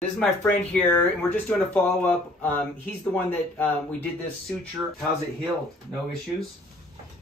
This is my friend here, and we're just doing a follow-up. Um, he's the one that um, we did this suture. How's it healed? No issues?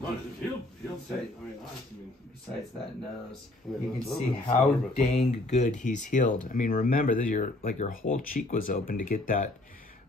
Healed. healed I mean. Besides that nose, yeah, you can see how dang good he's healed. I mean, remember that your like your whole cheek was open to get that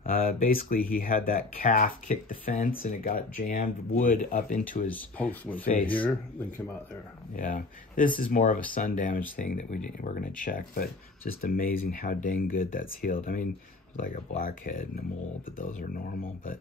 uh, basically, he had that calf kick the fence, and it got jammed wood up into his post went face. here, then come out there. Yeah, this is more of a sun damage thing that we we're gonna check, but just amazing how dang good that's healed. I mean, like a blackhead and a mole, but those are normal. But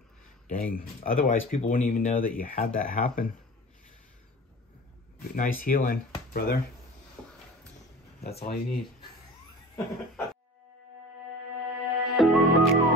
dang, otherwise people wouldn't even know that you had that happen. Nice healing, brother. That's all you need.